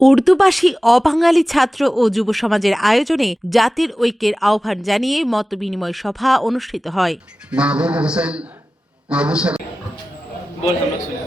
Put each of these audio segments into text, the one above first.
উর্দুভাষী অবাঙালি ছাত্র ও যুব সমাজের আয়োজনে জাতির ঐক্যের আহ্বান জানিয়ে মত বিনিময় সভা অনুষ্ঠিত হয়।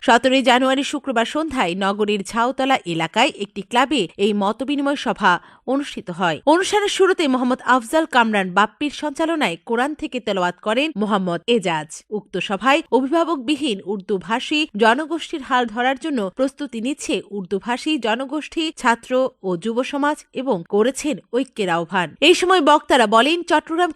সতেরোই জানুয়ারি শুক্রবার সন্ধ্যায় নগরীর ঝাউতলা এলাকায় একটি ক্লাবে এই মতবিনিময় সভা অনুষ্ঠিত হয়। অনুষ্ঠানের শুরুতে মোহাম্মদ আফজাল কামরান বাপ্পির সঞ্চালনায় কোরআন থেকে তেলাওয়াত করেন মোহাম্মদ এজাজ। উক্ত সভায় অভিভাবকবিহীন উর্দু ভাষী জনগোষ্ঠীর হাল ধরার জন্য প্রস্তুতি নিচ্ছে উর্দু ভাষী জনগোষ্ঠী, ছাত্র ও যুব সমাজ এবং করেছেন ঐক্যের আহ্বান। এই সময় বক্তারা বলেন, চট্টগ্রাম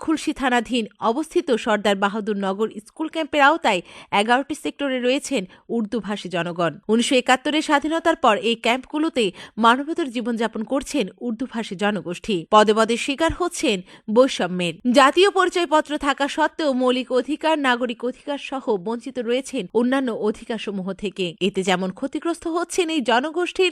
খুলশি থানাধীন অবস্থিত সর্দার বাহাদুর নগর স্কুল ক্যাম্পের আওতায় এগারোটি সেক্টরে রয়েছেন উর্দু ভাষী জনগণ। উনিশশো একাত্তরের স্বাধীনতার পর এই ক্যাম্পগুলোতে মানবতর জীবনযাপন করছেন উর্দু ভাষী জনগোষ্ঠী। পদে পদে শিকার হচ্ছেন বৈষম্যের। জাতীয় পরিচয়পত্র থাকা সত্ত্বেও মৌলিক অধিকার, নাগরিক অধিকার সহ বঞ্চিত রয়েছেন অন্যান্য অধিকারসমূহ থেকে। এতে যেমন ক্ষতিগ্রস্ত হচ্ছেন এই জনগোষ্ঠীর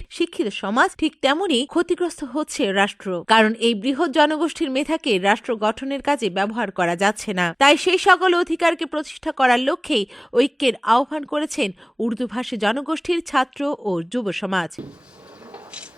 শিক্ষিত সমাজ, ঠিক তেমনি ক্ষতিগ্রস্ত হচ্ছে রাষ্ট্র। কারণ এই বৃহৎ জনগোষ্ঠীর মেধাকে রাষ্ট্র গঠনের কাজে ব্যবহার করা যাচ্ছে না। তাই সেই সকল অধিকারকে প্রতিষ্ঠা করার লক্ষ্যেই ঐক্যের আহ্বান করেছেন উর্দু ভাষী জনগোষ্ঠীর ছাত্র ও যুব সমাজ।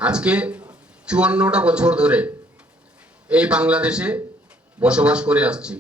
আজকে চুয়ান্নটা বছর ধরে এই বাংলাদেশে বসবাস করে আসছি।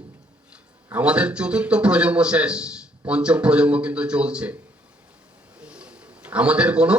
আমাদের চতুর্থ প্রজন্ম শেষ, পঞ্চম প্রজন্ম কিন্তু চলছে। আমাদের কোনো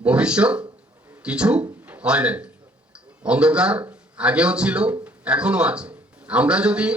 ভবিষ্যৎ কিছু হয় না অন্ধকার আগেও ছিল এখনও আছে। আমরা যদি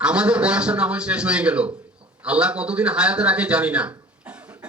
আমাদের বয়সটা না হয় শেষ হয়ে গেল আল্লাহ কতদিন হায়াতে রাখে জানি না।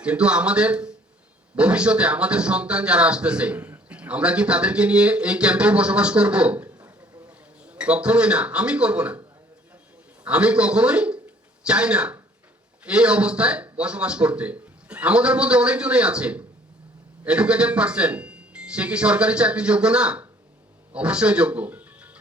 কিন্তু আমাদের ভবিষ্যতে আমাদের সন্তান যারা আসতেছে, আমরা কি তাদেরকে নিয়ে এই ক্যাম্পে বসবাস করব? কখনোই না, আমি করব না। আমি কখনোই চাই না এই অবস্থায় বসবাস করতে। আমাদের মধ্যে অনেকজনই আছে এডুকেটেড পার্সন সে কি সরকারি চাকরি যোগ্য না? অবশ্যই যোগ্য,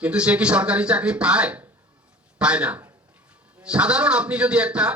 কিন্তু সে কি সরকারি চাকরি পায়? পায় না। সাধারণ আপনি যদি একটা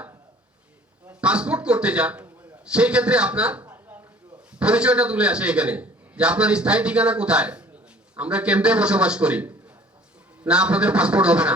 পাসপোর্ট করতে যান, সেই ক্ষেত্রে আপনার পরিচয়টা তুলে আসে এখানে যে আপনার স্থায়ী ঠিকানা কোথায়। আমরা ক্যাম্পে বসবাস করি। না, আপনাদের পাসপোর্ট হবে না।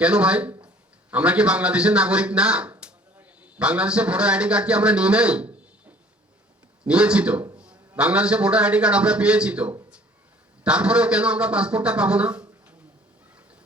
কেন ভাই? আমরা কি বাংলাদেশের নাগরিক না? বাংলাদেশের ভোটার আইডি কার্ড কি আমরা নিই নাই? নিয়েছি তো। বাংলাদেশের ভোটার আইডি কার্ড আমরা পেয়েছি তো। তারপরেও কেন আমরা পাসপোর্টটা পাবো না?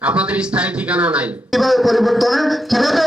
আপনাদের স্থায়ী ঠিকানা নাই। কীভাবে পরিবর্তনে কীভাবে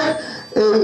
এই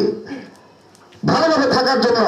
ভালোভাবে থাকার জন্য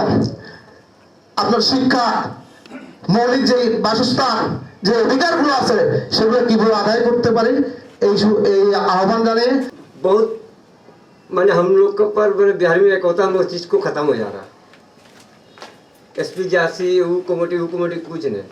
আপনার শিক্ষা মৌলিক যে বাসস্থান যে অধিকারগুলো আছে সেগুলো কিভাবে আদায় করতে পারে এই সু- এই আহ্বান জানিয়ে बहुत माने हम लोग का पर मेरे बिहार में एक होता है हम लोग चीज़ को ख़त्म हो जा रहा एस पी जासी वो कमेटी वो कमेटी कुछ नहीं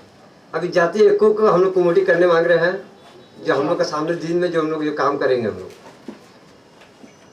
अभी जाति एको को हम लोग कमेटी करने मांग रहे हैं जो हम लोग का सामने दिन में जो हम लोग जो काम करेंगे हम लोग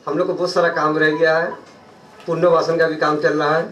हम लोग को बहुत सारा काम रह गया है पुण्यवासन का भी काम चल रहा है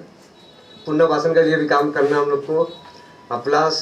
पुण्यवासन का लिए भी काम करना है हम लोग को और प्लस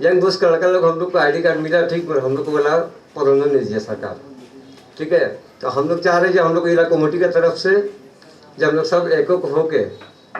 यंग बुश का लड़का लोग हम लोग को आई काम मिला ठीक पर हम लोग को बोला प्रोत्साहन नहीं दिया सरकार ठीक है तो हम लोग चाह रहे हैं कि हम लोग इला कमेटी की तरफ से जब हम लोग सब एक होके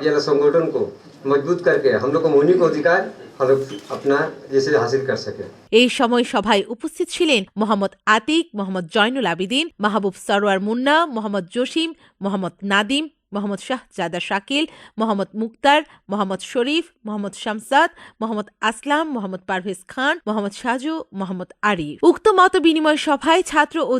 ये ला संगठन को मजबूत करके हम लोग को मौलिक अधिकार हम लोग अपना जैसे हासिल कर सके এই সময় সভায় উপস্থিত ছিলেন মোহাম্মদ আতিক মোহাম্মদ জয়নুল আবিদিন মাহবুব সরোয়ার মুন্না মোহাম্মদ জসিম মোহাম্মদ নাদিম মোহাম্মদ শাহজাদা শাকিল, মোহাম্মদ মুক্তার, মোহাম্মদ শরীফ, মোহাম্মদ শামসাদ, মোহাম্মদ আসলাম, মোহাম্মদ পারভেজ খান, মোহাম্মদ সাজু, মোহাম্মদ আরিফ। উক্ত মত বিনিময় সভায় ছাত্র ও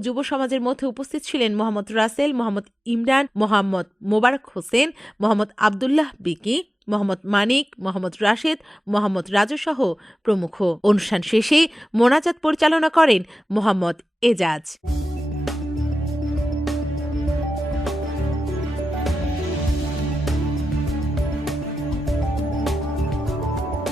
যুব সমাজের মধ্যে উপস্থিত ছিলেন মোহাম্মদ রাসেল, মোহাম্মদ ইমরান, মোহাম্মদ মোবারক হোসেন, মোহাম্মদ আবদুল্লাহ বিকি, মোহাম্মদ মানিক, মোহাম্মদ রাশেদ, মোহাম্মদ রাজু সহ প্রমুখ। অনুষ্ঠান শেষে মোনাজাত পরিচালনা করেন মোহাম্মদ এজাজ।